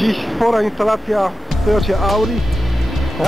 Dziś spora instalacja w Toyocie Auri.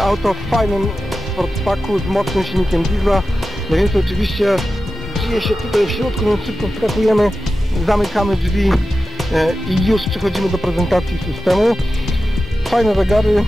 Auto w fajnym sportpaku z mocnym silnikiem diesla. No więc oczywiście dzieje się tutaj w środku, więc szybko wskakujemy, zamykamy drzwi e, i już przechodzimy do prezentacji systemu. Fajne zegary,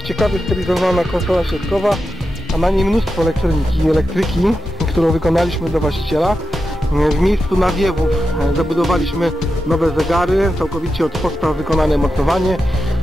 e, ciekawie stylizowana konsola środkowa, a na niej mnóstwo elektroniki i elektryki, którą wykonaliśmy do właściciela. W miejscu nawiewów e, zabudowaliśmy nowe zegary, całkowicie od podstaw wykonane mocowanie.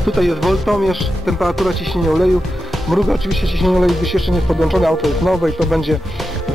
Tutaj jest woltomierz, temperatura ciśnienia oleju. Mruga oczywiście ciśnienie oleju, gdyż jeszcze nie jest podłączone, auto jest nowe i to będzie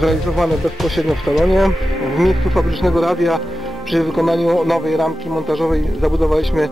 zrealizowane bezpośrednio w salonie. W miejscu fabrycznego radia przy wykonaniu nowej ramki montażowej zabudowaliśmy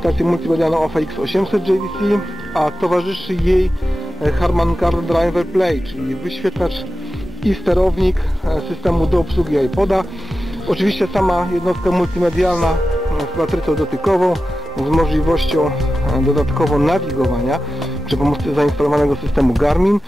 stację multimedialną OFX 800 JVC, a towarzyszy jej e, Harman Kardon Driver Play, czyli wyświetlacz i sterownik e, systemu do obsługi iPoda. Oczywiście sama jednostka multimedialna e, z matrycą dotykową z możliwością e, dodatkowo nawigowania przy pomocy zainstalowanego systemu Garmin.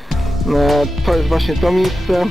To jest właśnie to miejsce.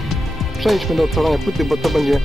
Przejdźmy do odtwarzania płyty, bo to będzie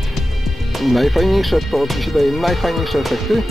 najfajniejsze, to oczywiście daje najfajniejsze efekty.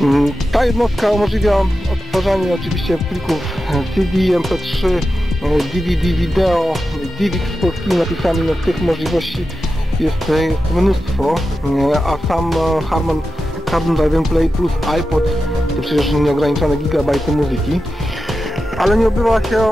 Mm, Ta jednostka umożliwia odtwarzanie oczywiście plików CD, MP3, e, DVD, wideo, DivX z polskimi napisami, no tych możliwości jest, e, jest mnóstwo, e, a sam e, Harman Kardon Drive Play plus iPod to przecież nieograniczone gigabajty muzyki, ale nie odbywa się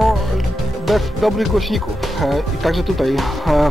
bez dobrych głośników. I także tutaj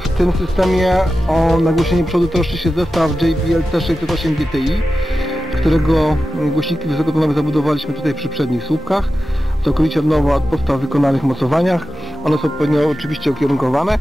w tym systemie o nagłośnienie przodu troszczy się zestaw JBL T608 GTI którego głośniki wysokotonowe zabudowaliśmy tutaj przy przednich słupkach. Całkowicie od nowa od podstaw wykonanych mocowaniach. One są odpowiednio oczywiście ukierunkowane.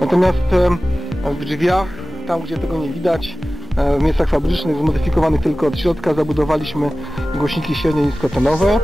Natomiast e, w drzwiach tam gdzie tego nie widać e, w miejscach fabrycznych zmodyfikowanych tylko od środka zabudowaliśmy głośniki średnio niskotonowe.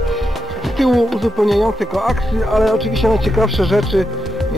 Z tyłu uzupełniające koaksy ale oczywiście najciekawsze rzeczy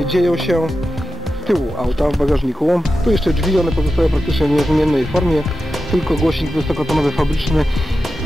dzieją się z tyłu auta w bagażniku. Tu jeszcze drzwi one pozostają praktycznie w niezmiennej formie tylko głośnik wysokotonowy fabryczny.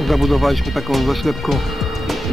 Zabudowaliśmy taką zaślepką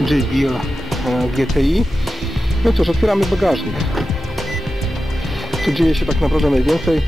JBL e, GTI no cóż, otwieramy bagażnik. Tu dzieje się tak naprawdę najwięcej. E,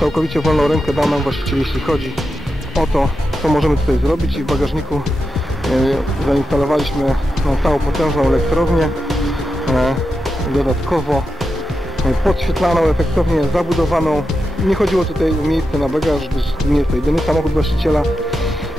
całkowicie wolną rękę dam nam właściciel jeśli chodzi o to co możemy tutaj zrobić. I w bagażniku e, zainstalowaliśmy całą potężną elektrownię dodatkowo podświetlaną, efektownie zabudowaną nie chodziło tutaj o miejsce na bagaż, gdyż nie jest to jedyny samochód właściciela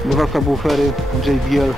dwa subwoofery JBL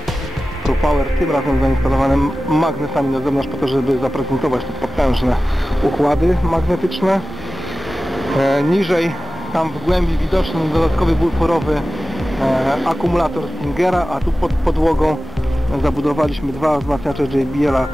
Pro Power, tym razem zainstalowane magnesami na zewnątrz po to, żeby zaprezentować te potężne układy magnetyczne E, niżej, tam w głębi widoczny dodatkowy buforowy e, akumulator Stingera, a tu pod podłogą zabudowaliśmy dwa wzmacniacze JBL-a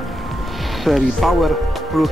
z serii Power plus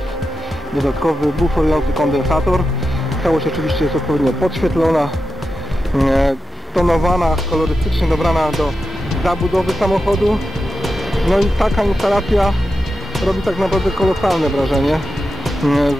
dodatkowy buforujący kondensator. Całość oczywiście jest odpowiednio podświetlona, e, tonowana, kolorystycznie dobrana do zabudowy samochodu. No i taka instalacja robi tak naprawdę kolosalne wrażenie. E,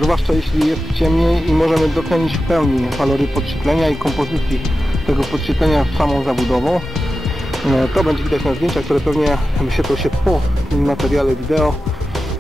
zwłaszcza jeśli jest ciemniej i możemy docenić w pełni walory podświetlenia i kompozycji tego podświetlenia z samą zabudową. E, To będzie widać na zdjęciach, które pewnie wyświetlą się po materiale wideo,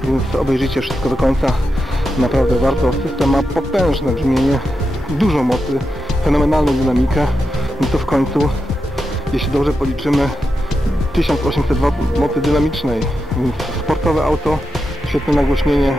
więc obejrzyjcie wszystko do końca. Naprawdę warto. System ma potężne brzmienie, dużo mocy, fenomenalną dynamikę. I to w końcu, jeśli dobrze policzymy, 1800 W mocy dynamicznej, więc sportowe auto, świetne nagłośnienie,